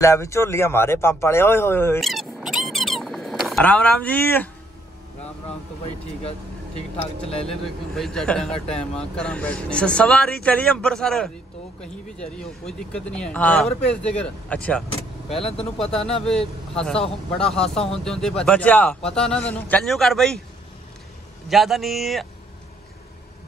ਲੈ ਵੀ ਝੋਲੀਆਂ ਮਾਰੇ ਪੰਪ ਵਾਲੇ ਓਏ ਹੋਏ ਹੋਏ ਰਾਮ ਰਾਮ ਜੀ। ਰਾਮ ਰਾਮ ਤੋਂ ਭਾਈ ਠੀਕ ਆ ਠੀਕ ਠਾਕ ਚ ਲੈ ਲੈ ਬਈ ਜੱਟਾਂ ਦਾ ਟਾਈਮ ਆ ਘਰਾਂ ਬੈਠਣੇ ਸਵਾਰੀ ਚਲੀ ਅੰਬਰਸਰ। ਤੋ ਕਹੀਂ ਵੀ ਜਰੀ ਹੋ ਕੋਈ ਦਿੱਕਤ ਨਹੀਂ ਹੈ। ਡਰਾਈਵਰ ਭੇਜ ਦੇ ਕਰ ਅੱਛਾ। ਪਹਿਲਾਂ ਤੈਨੂੰ ਪਤਾ ਨਾ ਵੇ ਹਾਸਾ ਬੜਾ ਹਾਸਾ ਹੁੰਦੇ ਹੁੰਦੇ ਬੱਚਾ ਪਤਾ ਨਾ ਤੈਨੂੰ? ਚੱਲ ਕਰ ਬਈ। ਜ਼ਿਆਦਾ ਨਹੀਂ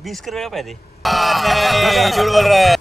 20 ਕਰੋੜ ਪੈ ਦੇ। ਨਹੀਂ ਬੋਲ ਰਿਹਾ।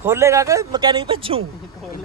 ਹੈ ਖੋਲੇਗਾ ਕਿ ਮਕੈਨਿਕ ਭੇਜੂ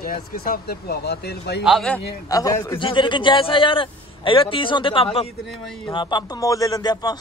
ਗੈਸ ਕੇ ਹਿਸਾਬ ਤੇ ਪੁਆਵਾ ਤੇਲ ਭਾਈ ਆਵੇ ਜੀ ਤੇਰੇ ਗੰਜਾਇਸ ਆ ਯਾਰ ਇਹੋ 30 ਹੁੰਦੇ ਪੰਪ ਇਤਨੇ ਭਾਈ ਹਾਂ ਪੰਪ ਮੋਲ ਲੈ ਲੈਂਦੇ ਆਪਾਂ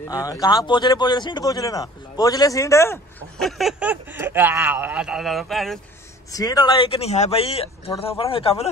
ਹਾਂ ਕਹਾਂ ਪਹੁੰਚ ਲੈ ਪਹੁੰਚ ਲੈ ਸੀਂਡ ਪਹੁੰਚ ਲੈਣਾ ਪਹੁੰਚ ਲੈ ਸੀਂਡ ਭੈਣ ਸੀਂਡ ਵਾਲਾ ਇੱਕ ਨਹੀਂ ਹੈ ਭਾਈ ਥੋੜਾ ਸਾ ऊपर है कमल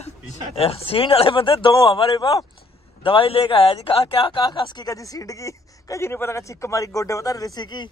सींड वाले बंदे दो हमारे पास दवाई लेके आया जी कहा क्या कहा खास की कजी सींड की कजी नहीं पता चिक मारी गोडे बता रही की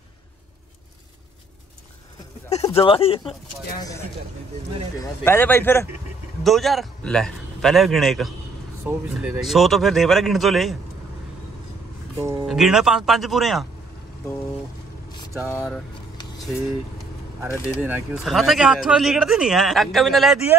दवाई पहले भाई फिर दो हज़ार। ले पहले गिने का तो फिर दे पहले गिन तो ले। दो गिने पाँच पाँच पूरे यहाँ दो चार छ। अरे दे देना क्यों सर? हाथ में नहीं है। टंका भी ना ले दिए।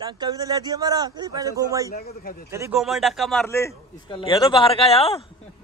टंका भी ना ले दिए मारा। कहीं पहले अच्छा, गोमाई। तो अच्छा। गोमाई मार ले। ये तो बाहर का यार हाँ।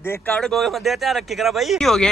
देख का गोगे बंदे तैयार करा भाई। हो गया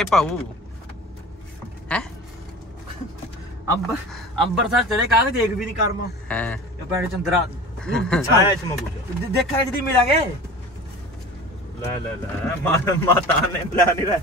अंबर अंबरसर चले कहा देख भी नहीं कर्म है ये पैर चंद्रा छाया देखा मिलागे ला ला ला माता ने बुला नहीं रहा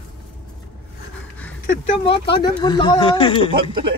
कितने माता ने बुलाया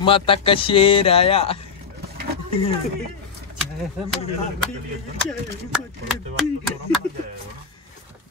माता का शेर आया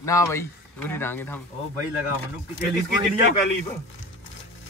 ना भाई पूरी डांगे हम ओ भाई लगा मनु किसी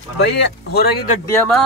भाई हो रहा है कि गड्डिया में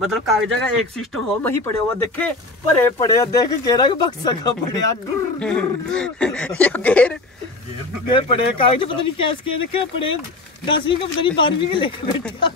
मतलब कागजा का एक सिस्टम हो वही पड़े हुआ देखे परे पड़े देख के रहा बक्सा का पड़े ये घेर गए पड़े कागज पता नहीं कैसे के देखे पड़े दसवीं का पता नहीं बारहवीं के लेके बैठा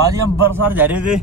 आज अंबरसर जा रहे थे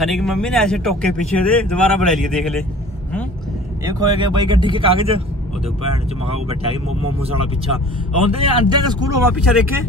हनी की मम्मी ने ऐसे टोके पीछे दे दोबारा बुला लिए देख ले हम्म एक होए गए भाई गड्डी के कागज ਉਹਦੇ ਭੈਣ ਚ ਮਹਾ ਉਹ ਬੈਠਾ ਸੀ ਮੋਮੋ ਮੂਸਾ ਪਿੱਛਾ ਆਉਂਦੇ ਨੇ ਅੰਧੇ ਦਾ ਸਕੂਲ ਹੋਵਾ ਪਿੱਛੇ ਦੇਖੇ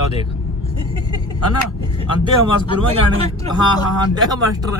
ਆਹ ਦੇਖ ਹਨਾ? ਅੰਦੇ ਹਮਾਸਪੁਰ ਮਾ ਜਾਣੇ। ਹਾਂ ਹਾਂ ਹਾਂ ਅੰਦੇ ਮਾਸਟਰ।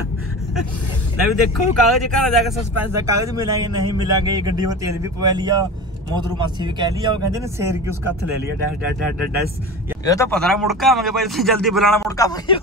ਲੈ ਵੀ ਦੇਖੋ ਕਾਗਜ਼ ਘਰ ਜਾ ਕੇ ਸਸਪੈਂਸ ਦਾ। ਕਾਗਜ਼ ਮਿਲਾਂਗੇ ਨਹੀਂ ਮਿਲਾਂਗੇ ਗੱਡੀ ਵਿੱਚ ਤੇਲ ਵੀ ਪਵਾ ਲਿਆ। ਮੋਦਰੂ ਮਾਸੀ ਵੀ ਕਹਿ ਲਿਆ ਉਹ ਕਹਿੰਦੇ ਨੇ ਸ਼ੇਰ ਕੀ ਉਸ ਲੈ ਲਿਆ ਡੈਸ ਡੈਸ ਡੈਸ ਡੈਸ ਇਹ ਤਾਂ ਪਤਾ ਮੁੜਕਾ ਆਵਾਂਗੇ ਭਾਈ ਤੁਸੀਂ ਜਲਦੀ ਬੁਲਾਣਾ ਮੁੜਕਾ ਆਵਾਂਗੇ।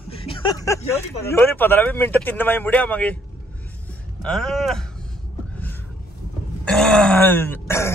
ਯੋ ਪਤਾ? ਯੋ ਨਹੀਂ ਪਤਾ ਵੀ ਮਿੰਟ ਤਿੰਨ ਵਜੇ ਮੁੜਿਆ ਆਵਾਂਗੇ।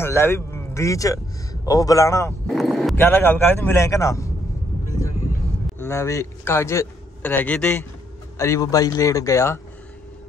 ਲੈ ਵੀ ਬੀਚ ਉਹ ਬੁਲਾਣਾ। ਕਹਿੰਦਾ ਕਬ ਕਾਗਜ਼ ਮਿਲਿਆ ਕਿ ਨਾ? मैं भी कागज़ रह गए थे अरे वो भाई लेट गया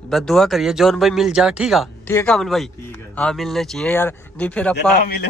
बस दुआ करिए जॉन भाई मिल जा ठीक है ठीक है कामिल भाई हाँ मिलने चाहिए यार नहीं फिर अपा मिले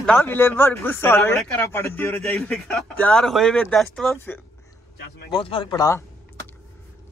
ना मिले पर गुस्सा तैयार होए हुए दस्त बहुत फ़र्क पड़ा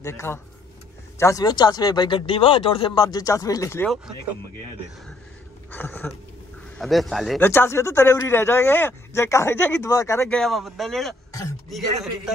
देखा चासवे चासवे भाई गड्डी वा ज़ोर से मर्ज़ी चासवे ले लियो अबे साले। चाचू तो तेरे उड़ी रह जाएँगे। जब कहा जाएगी दुआ करे गया वहाँ बंदा लेना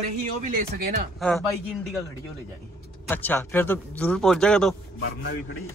नहीं वो भी ले सके ना तो हाँ। बाइक इंडी का घड़ी ले जाएगी। अच्छा फिर तो ज़रूर पहुँच जाएगा तो। भरना भी खड़ी।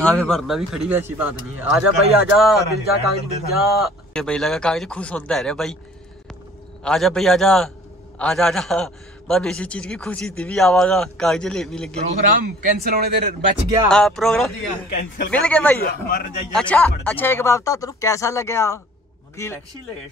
हाँ फिर भरना भी खड़ी ऐसी बात नहीं है। आजा भाई आजा मिल जा कागज़ मिल जा। भाई लगा कागज़ खुश होता है रे भाई। आजा भाई आजा। आजा आजा। पर इसी चीज़ की खुशी थी भी आवागा कागज़ भी लगे प्रोग्राम कैंसिल होने देर बच गया। आ, प्रोग्राम कैंसिल मिल गया भाई अच्छा अच्छा एक बात बता तेरे कैसा लगा फील अच्छी लगे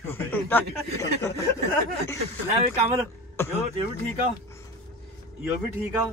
कमल ये भी ठीक है ये भी ठीक है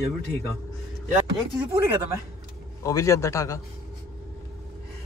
ये भी ठीक है यार एक चीज़ भूल गया था मैं। वो भी अंदर ठाका।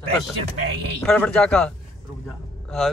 फटाफट जाका रुक जा। हाँ।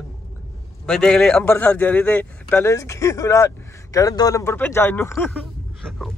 भाई देख ले अंबरसर जा रहे थे। पहले इसके कहने दो नंबर पे जा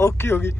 ओके होगी।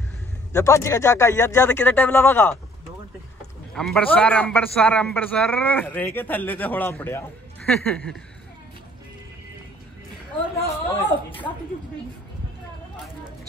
जब पाँच का जाका यार ज़्यादा तो कितना टाइम लगागा ਅੰਬਰਸਰ ਅੰਬਰਸਰ ਅੰਬਰਸਰ ਰੇ ਕੇ ਥੱਲੇ ਤੇ ਹੋਲਾ ਪੜਿਆ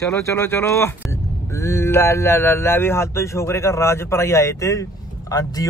चलो चलो चलो। ला ला ला ला अभी हाल तो छोकरे का राज पर ही आए थे। आंटी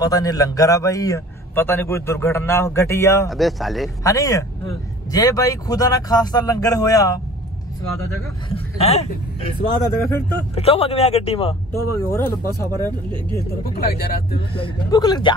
पता नहीं लंगरा भाई पता नहीं कोई दुर्घटना घटी अबे साले। है नहीं? जे भाई खुदा ना खासा लंगर होया। स्वाद आ जाएगा। फिर तो। तो मग में गड्डी तो मग हो रहा बस भूख लग जा में। भूख लग जा।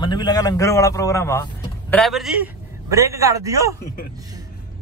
मन भी लगा लंगर वाला प्रोग्राम आ। ड्राइवर जी ब्रेक कर दियो।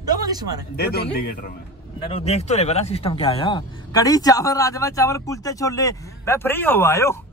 दो मग सामान दे दो इंडिकेटर में। देख तो ले सिस्टम क्या आया कड़ी चावल राजमा चावल कुलते छोले। मैं फ्री हो आयो।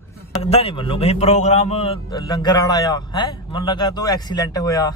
लगदा नहीं मन लो कहीं प्रोग्राम लंगर वाला आया है मन लगा तो एक्सीडेंट होया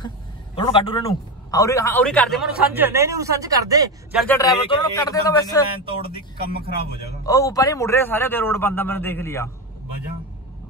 ਉਹਨੂੰ ਕੱਢ ਉਰੇ ਨੂੰ ਔਰ ਹਾਂ ਔਰ ਕਰ ਦੇ ਮੈਨੂੰ ਸੰਜ ਨਹੀਂ ਨਹੀਂ ਉਹ ਸੰਜ ਕਰ ਦੇ ਚੱਲ ਜਾ ਡਰਾਈਵਰ ਤੋਂ ਉਹਨੂੰ ਕੱਢ ਦੇ ਤਾਂ ਬਸ लाइन तोड़ दी कम खराब हो जाएगा ਉਹ ਉੱਪਰ ਹੀ ਮੁੜ ਰਿਹਾ ਸਾਰੇ ਦੇ ਰੋਡ ਬੰਦਾ मैंने देख लिया वजह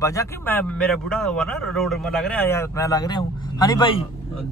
वजह कि मैं मेरा बूढ़ा हुआ ना रोड में लग रहा है या मैं लग रहा हूँ हनी भाई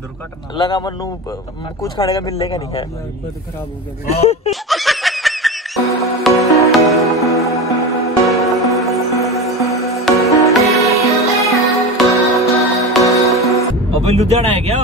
दुर्घटना लगा मन्नू कुछ खाने का मिलने का नहीं है पेट खराब हो गया अबे लुधियाना है क्या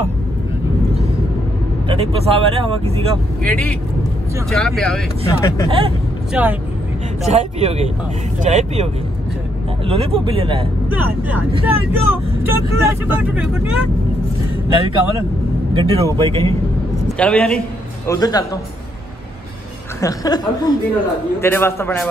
टटिक पसाव है हवा किसी का चाय पियावे चाय चाय पियोगे चाय पियोगे लॉलीपॉप भी लेना है लाइव गड्डी भाई कहीं चल भाई हरी उधर चलता हूँ तेरे वास्ते बनाया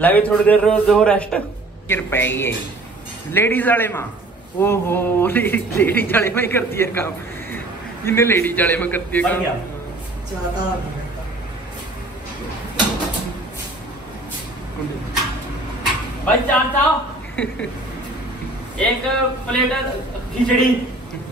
लाइव थोड़ी देर रोज दो रेस्ट कृपया ਲੇਡੀਜ਼ ਵਾਲੇ ਮਾਂ ਓਹੋ ਲੇਡੀਜ਼ ਵਾਲੇ ਮੈਂ ਕਰਦੀ ਹੈ ਕੰਮ ਇਹਨੇ ਲੇਡੀਜ਼ ਵਾਲੇ ਮੈਂ ਕਰਦੀ ਹੈ बन ਕੰਮ गया चाहता भाई चार चाव एक प्लेट खिचड़ी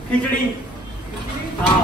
खिचड़ी हाँ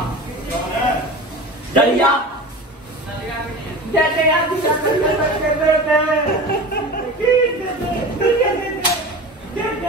दलिया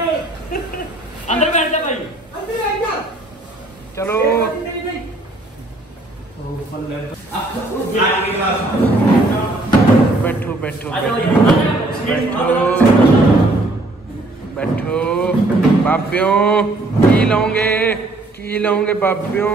अंदर बैठ जा भाई। अंदर बैठ जा। चलो। बैठो बैठो बैठो। बैठो। बाबियो की लोगे की लोगे बाबियो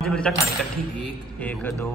मुझे मिर्चा खाने का एक एक दो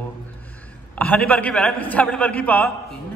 हनी बर्गी पैर मिर्चा अपनी बर्गी पा। तीन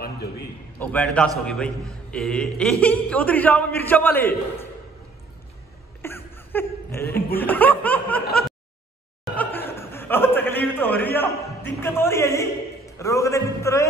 हाँ वाले ओ तकलीफ़ तो हो रही है दिक्कत हो रही है जी रोक दे मित्र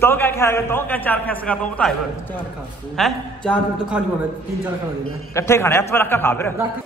तो क्या खाएगा तो क्या चार फैसला तो बताए चार खा हैं चार मिनट तो खा लूँगा मैं तीन चार खा लूँगा इकट्ठे खाने हथ में रख के खा फिर रख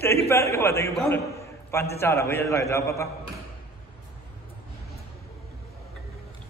तेरी पैर खवा देंगे बाहर पाँच चार हो लग जा पता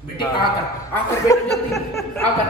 बेटी आ कर आ कर बेटी जल्दी आ कर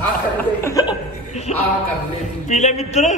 आ कर ले आ कर ले पी ले मित्र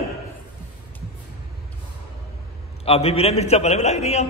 अभी मेरा मिर्चा पहले भी लग रही हैं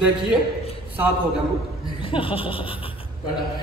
देखिए साफ़ हो गया मुँह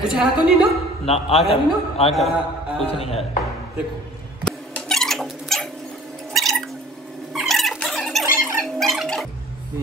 कुछ है तो नहीं ना ना आ है कर ना? आ कर आ, कुछ नहीं है देखो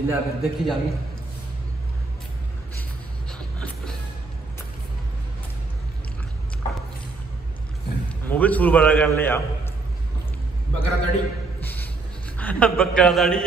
ਲੈ ਫਿਰ ਦੇਖੀ ਜਾਵੀਂ ਮੂਵੀ ਸੂਰ ਬੜਾ ਕਰ ਲਿਆ ਬੱਕਰਾ ਦਾੜੀ ਬੱਕਰਾ ਦਾੜੀ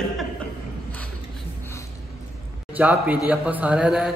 ਚਾਹ ਪੀ ਲਈ ਆਪਾਂ ਸਾਰਿਆਂ ਨੇ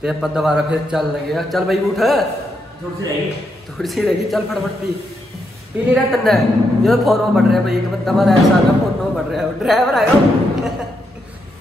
ਤੇ ਆਪਾਂ ਦੁਬਾਰਾ ਫਿਰ ਚੱਲ ਲਗੇ ਆ ਚੱਲ ਬਈ ਉਠ ਥੋੜੀ ਸੀ ਰਹਿ ਗਈ ਥੋੜੀ ਸੀ ਰਹਿ ਗਈ ਚੱਲ ਫਟਫਟ ਪੀ ਪੀ ਨਹੀਂ ਰਿਹਾ ਟੰਨਾ ਜਦੋਂ ਫੋਰਮਾ ਵੱਢ ਰਿਹਾ ਬਈ ਇੱਕ ਬੰਦਾ ਮਾਰ ਐਸਾ ਨਾ ਫੋਰਮਾ ਵੱਢ ਰਿਹਾ ਡਰਾਈਵਰ ਆਇਓ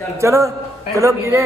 चलो चलो वीरे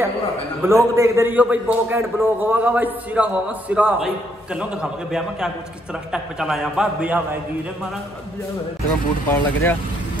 ब्लॉग देखते रहियो भाई बहुत घंट ब्लॉग होगा भाई सिरा होगा सिरा। भाई कलो दिखाओगे ब्याह में क्या कुछ किस तरह टैक पे चलाया बा ब्याह है वीरे मारा। तेरा बूट पार लग रहा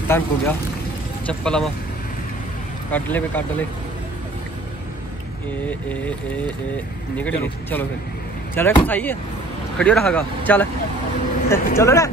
तंग हो गया। चप्पल आवा काट ले बे काट ले। ए ए ए ए निकल चलो। फिर चल कुछ आई है। खड़ियो रहागा। चल। चलो रे।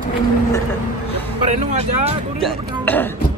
पर इनु आ जा गुरु बिठाओ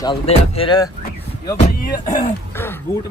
चलते हैं फिर। यो भाई बूट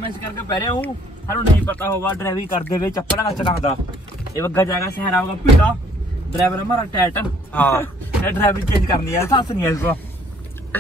हूँ हर नहीं पता होगा ड्राइविंग चप्पल का चलाता ये जाएगा पीड़ा। ड्राइवर हमारा हाँ। चेंज करनी है नहीं है इसको।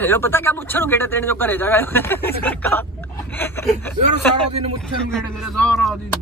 यो पता क्या मुच्छर देने जो करे जाएगा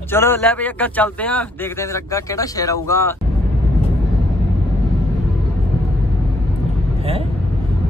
चलो ले अगर चलते हैं देखते हैं अगर केड़ा शेर आऊगा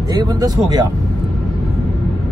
एक बंदा सो गया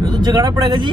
तो जगाना पड़ेगा जी।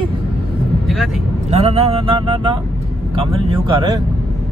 जगा दे। ना ना ना ना ना ना। कमल न्यू कर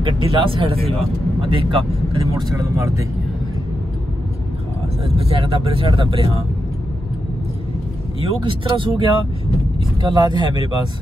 गड्डी ला साइड से। ला। मैं देखा कदे मोटरसाइकिल तो मार दे। हाँ बेचारा दब रहे साइड दब रहे हाँ। किस तरह सो गया? इसका लाज है मेरे पास।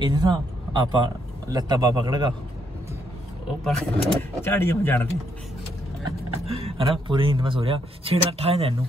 इन ना आपा लत्ता बा पकड़ेगा ऊपर झाड़ियाँ में जाने है ना पूरी नींद में सो रहा। छेड़ा ठाए ना इनू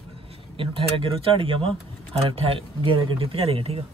इनू ठाएगा गिरो झाड़ियाँ माँ। अरे उठा गियर के डिप चलेगा ठीक है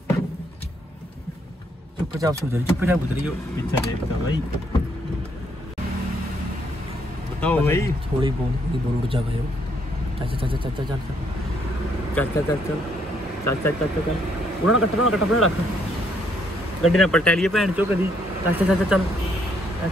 चुपचाप से उधर चुपचाप उतरियो पीछे देखता भाई बताओ भाई थोड़ी बोल थोड़ी बोल उड़ जा भाई चल चल चल चल चल चल चल चल चल चल चल चल उड़ना कट्टा उड़ना कट्टा रख गड्डी ना पलटा लिए भैन चो कदी चल चल चल चल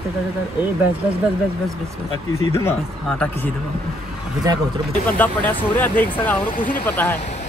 चल चल चल ए बस बस बस बस बस बस टाकी सीधा हाँ टाकी सीधा माँ जाकर उतरो बंदा पड़ा सो रहा देख सका और कुछ नहीं पता है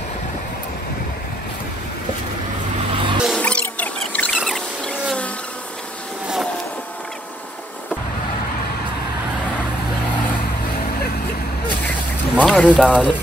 brutale.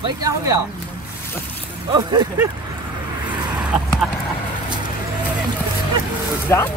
Wat is dat? Oh. Wat is dat?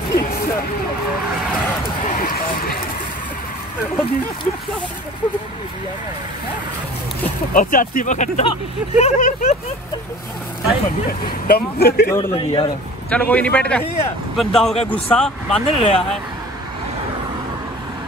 अच्छा तीमा खट्टा जोड़ लगी यार चलो कोई नहीं बैठ गया बंदा हो गया गुस्सा मान नहीं रहा है।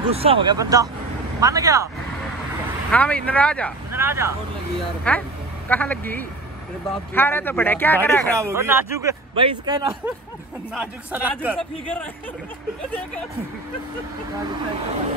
गुस्सा हो गया बंदा। मान गया? हाँ भाई नाराज़ आ। नाराज़ आ। लगी यार हैं? कहाँ लगी? बाप तो बड़ा क्या करेगा खराब और नाजुक भाई इसका ना नाजुक सा नाजुक सा फिगर है।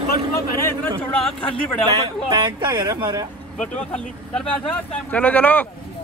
बटुआ है इतना चौड़ा खाली पड़ा है। बटुआ। का कह रहा हमारा। बटुआ खाली। चल बैठ जा चलो चलो।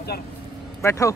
चल। बैठो।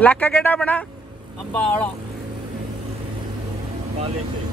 इलाका केड़ा बना। अंबाड़ा। वाले से।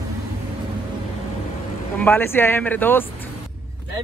अंबाले से आए हैं मेरे दोस्त।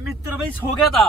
मित्र भाई सो गया था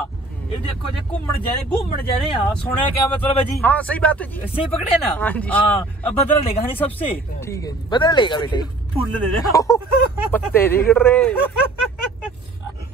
ये देखो जे घूमने जा रहे घूमने जा रहे हैं यहाँ क्या मतलब है जी हाँ सही बात है जी से पकड़े ना हाँ जी। हाँ बदल लेगा नहीं सबसे ठीक है जी बदल लेगा बेटे फूल ले रहे पत्ते दिख रहे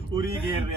पूरी घेर रहे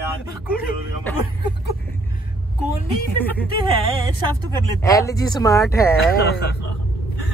कोनी में पत्ते हैं साफ़ तो कर लेते हैं एल जी स्मार्ट है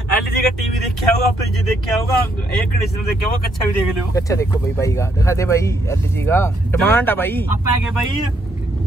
ਐਲਜੀ ਦਾ ਟੀਵੀ ਦੇਖਿਆ ਹੋਗਾ ਫ੍ਰਿਜ ਦੇਖਿਆ ਹੋਗਾ 에ਅਰ ਕੰਡੀਸ਼ਨਰ ਦੇਖਿਆ ਹੋਗਾ ਕੱਛਾ ਵੀ ਦੇਖ ਲਿਓ। ਕੱਛਾ ਦੇਖੋ ਬਈ ਬਾਈ ਦਾ ਦਿਖਾ ਦੇ ਬਾਈ ਐਲਜੀ ਦਾ। ਡਿਮਾਂਡ ਆ ਬਾਈ। ਆਪਾਂ ਹੈਗੇ ਬਾਈ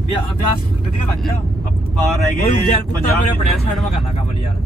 ਵਿਆਹ ਅਭਿਆਸ ਵਧੀਆ ਕੱਛਾ ਆਪਾਂ ਰਹਿ ਗਏ ਪੰਜਾਬ ਮੇਰਾ ਪੜਿਆ ਸਾਈਡ ਮਾ ਕਰਨਾ ਕੰਮ ਯਾਰ।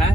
ਹੈ?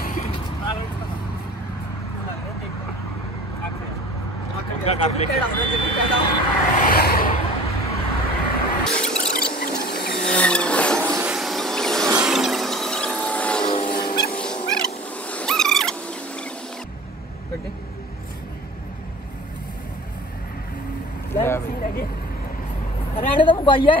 ਹਰਿਆਣੇ ਦਾ ਮੁੰਬਾਈ ਹੈ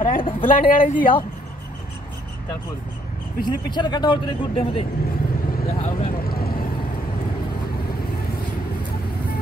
ਹਰਿਆਣੇ ਦਾ ਬਲਾਣੇ ਵਾਲੇ ਜੀ ਆ ਚੱਲ ਖੋਲ ਪਿਛਲੇ ਪਿੱਛੇ ਦਾ ਕੱਢ ਹੋਰ ਤੇਰੇ ਗੁੱਡੇ ਮਤੇ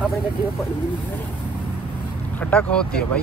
ਆਪਣੇ ਗੱਡੀ ਉੱਪਰ ਪੜੀ खड्डा खोदती है भाई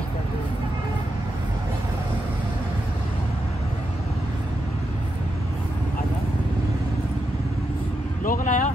लोग लाया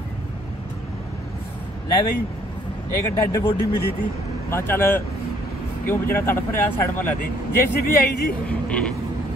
ਲੈ ਬਈ ਇੱਕ ਡੈੱਡ ਬੋਡੀ ਮਿਲੀ ਤੀ ਮੈਂ ਕਿਹਾ ਚੱਲ ਕਿਉਂ ਵਿਚਾਰਾ ਤੜਫ ਰਿਹਾ ਸਾਈਡ ਮਾ ਲਾ ਦੇ ਜੇਸੀਬੀ ਆਈ ਜੀ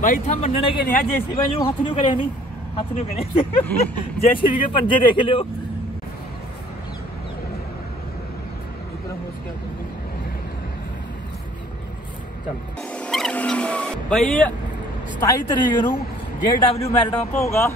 ਬਾਈ ਥਾ ਮੰਨਣੇ ਕਿ ਨਹੀਂ ਆ ਜੇਸੀਬੀ ਨੂੰ ਹੱਥ ਨਹੀਂ ਕਰਿਆ ਨਹੀਂ ਹੱਥ ਨਹੀਂ ਕਰਿਆ ਜੇਸੀਬੀ ਕੇ ਪੰਜੇ ਦੇਖ ਲਿਓ ਚੱਲ ਬਈ 27 ਤਰੀਕ ਨੂੰ JW ਮੈਰਿਟ ਕੱਪ ਹੋਊਗਾ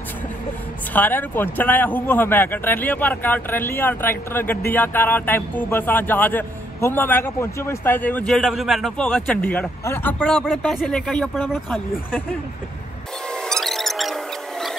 ਸਾਰਿਆਂ ਨੂੰ ਪਹੁੰਚਣਾ ਆ ਹੁਮ ਹਮੈਕ ਟਰੈਲੀਆਂ ਭਰ ਕਾ ਟਰੈਲੀਆਂ ਟਰੈਕਟਰ ਗੱਡੀਆਂ ਕਾਰਾਂ ਟੈਂਪੂ ਬੱਸਾਂ ਜਹਾਜ਼ ਹੁਮ ਹਮੈਕ ਪਹੁੰਚੋ ਬਈ 27 ਤਰੀਕ ਨੂੰ ਮੈਰਿਟ ਕੱਪ ਹੋਊਗਾ ਚੰਡੀਗੜ੍ਹ। ਆਪਣਾ ਆਪਣੇ ਪੈਸੇ ਲੈ ਕੇ ਆਈ ਆਪਣਾ ਆਪਣਾ ਖਾ ਲਿਓ।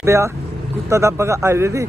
ਬਿਆ ਕੁੱਤਾ ਦਾ ਬਗਾ ਆਏ थे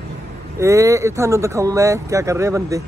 ਇਹ ਇਹ ਤੁਹਾਨੂੰ ਦਿਖਾਉਂ ਮੈਂ ਕੀ ਕਰ ਰਹੇ ਬੰਦੇ।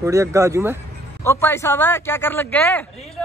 ਥੋੜੀ ਅੱਗਾ ਆਜੂ ਮੈਂ। ਉਹ ਭਾਈ ਸਾਹਿਬ ਕੀ ਕਰ ਲੱਗੇ? ਰੀਲ।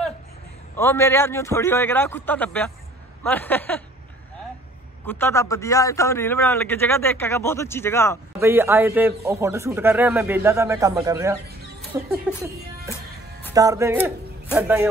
ਉਹ ਮੇਰੇ ਹੱਥ ਨੂੰ ਥੋੜੀ ਹੋਏ ਕਰਾ ਕੁੱਤਾ ਦੱਬਿਆ। ਮੈਂ ਕੁੱਤਾ ਦੱਬ ਦਿਆ ਇਹ ਤਾਂ ਰੀਲ ਬਣਾਉਣ ਲੱਗੇ ਜਗ੍ਹਾ ਦੇਖਾਂਗਾ ਬਹੁਤ ਅੱਛੀ ਜਗ੍ਹਾ। ਬਈ ਆਏ ਤੇ ਉਹ ਫੋਟੋ ਸ਼ੂਟ ਕਰ ਰਿਹਾ ਮੈਂ ਬੇਲਾ ਤਾਂ ਮੈਂ ਕੰਮ ਕਰ ਰਿਹਾ। तार देंगे। साडा ही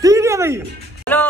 ठीक है भाई। हेलो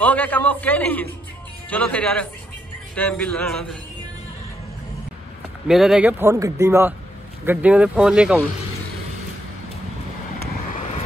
हो गया कम ओके नहीं। चलो फिर यार टाइम भी लाना फिर। मेरा रह गया फ़ोन गड्डी में। गड्डी में तो फ़ोन लेकर आऊँ।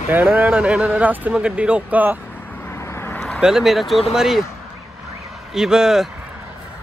रहना रहना रहना रास्ते में गड्डी रोका। पहले मेरा चोट मारी। इब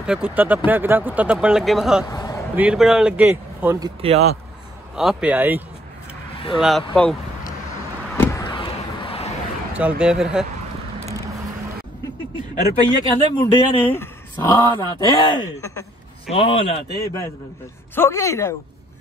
फिर कुत्ता दबा किदा कुत्ता दब्बन लगे महा रील बनान लगे फ़ोन कितने आ आ पे आई ला पाऊ चलते फिर है रुपये कहते मुंडिया ने सौ लाते सौ लाते बस बस बस सो गया ही रहो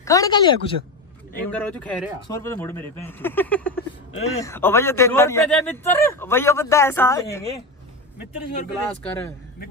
खाने का लिया कुछ रुपए मुड़ मेरे भैया भैया बंदा ऐसा ਮਿੱਤਰ 100 ਰੁਪਏ गिलास कर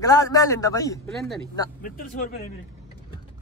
ਗਲਾਸ ਮੈਂ ਲੈਂਦਾ ਭਾਈ बुलंद नहीं ਦੇ ਮਿੱਤਰ 100 ਰੁਪਏ ਦੇ ਮੇਰੇ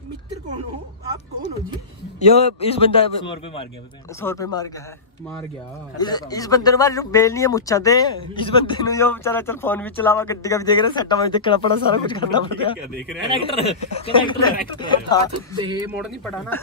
मित्र कौन हो आप कौन हो जी ਯੋ ਇਸ ਬੰਦਾ 100 ਰੁਪਏ ਮਾਰ ਗਿਆ ਭੈਣ 100 ਰੁਪਏ ਮਾਰ ਗਿਆ ਹੈ मार गया ਇਸ ਇਸ ਬੰਦੇ ਨੂੰ ਮਾਰੀ ਨੂੰ ਬੇਲ ਨਹੀਂ ਹੈ ਮੁੱਛਾਂ ਤੇ ਇਸ ਬੰਦੇ ਨੂੰ ਜੋ ਵਿਚਾਰਾ ਚਲ ਫੋਨ ਵੀ ਚਲਾਵਾ ਗੱਡੀ ਦਾ ਵੀ ਦੇਖ ਰਿਹਾ ਸੈਟਾਂ ਵਿੱਚ ਦੇਖਣਾ ਪੜਾ ਸਾਰਾ ਕੁਝ ਕਰਨਾ ਪੜਦਾ क्या देख रहे ਕਨੈਕਟਰ ਕਨੈਕਟਰ ਕਨੈਕਟਰ दे मोड़ नहीं पड़ा ना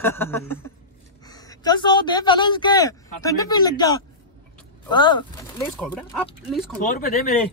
चल सो दे पहले इसके ठंडे पीने लग जा हाँ लेस खो बेटा आप लेस खो 100 ਰੁਪਏ ਦੇ ਮੇਰੇ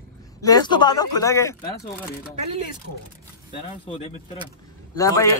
लेस तो बाद खुला गए पहले लेस को तेरा सो दे मित्र। ले भाई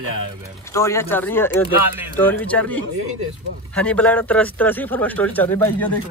स्टोरियाँ चल रही है ये हाँ, भी चल रही है। हनी बलाना तरह तरह से फरमा स्टोरी चल रही भाई ये देख।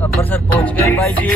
अमृतसर पहुँच गए भाई जी।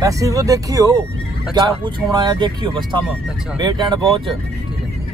वैसे वो देखियो अच्छा। क्या कुछ होना है देखियो बस्ता में अच्छा। एंड पहुँच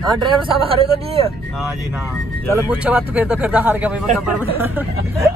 हाँ ड्राइवर साहब हारे तो नहीं है ना जी ना चलो मुझे बात फिरता फिरता हार गया भाई मतलब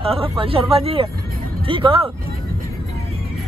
हाँ, पंच शर्मा जी ठीक हो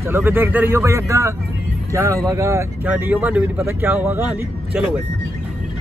चलो भी देखते रहियो भाई अग्गा क्या होगा क्या नहीं होगा नहीं पता क्या होगा हाली चलो भाई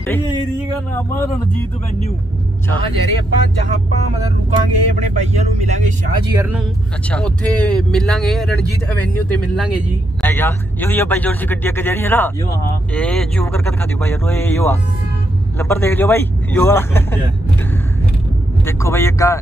ਇਹ ਏਰੀਆ ਦਾ ਨਾਮ ਆ ਰਣਜੀਤ ਵੈਨਿਊ ਜਹਾਂ ਜਾ ਰਹੇ ਆਪਾਂ ਜਹਾਂ ਆਪਾਂ ਮਤਲਬ ਰੁਕਾਂਗੇ ਆਪਣੇ ਭਾਈਆਂ ਨੂੰ ਮਿਲਾਂਗੇ ਸ਼ਾਹਜੀਰ ਨੂੰ अच्छा ਉੱਥੇ ਮਿਲਾਂਗੇ ਰਣਜੀਤ ਐਵੇਨਿਊ ਤੇ ਮਿਲਾਂਗੇ ਜੀ है क्या यो ये भाई जोर सी गड्डी अग्गे जा रही है ना ਇਹ ਹਾਂ ये जूम करके दिखा दियो भाई ये ये यो आ लंबर देख लियो भाई यो वाला देखो भाई एक का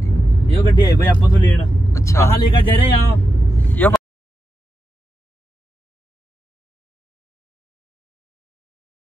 यो गड्डी है भाई आपको तो लेना अच्छा कहाँ लेकर जा रहे हैं आप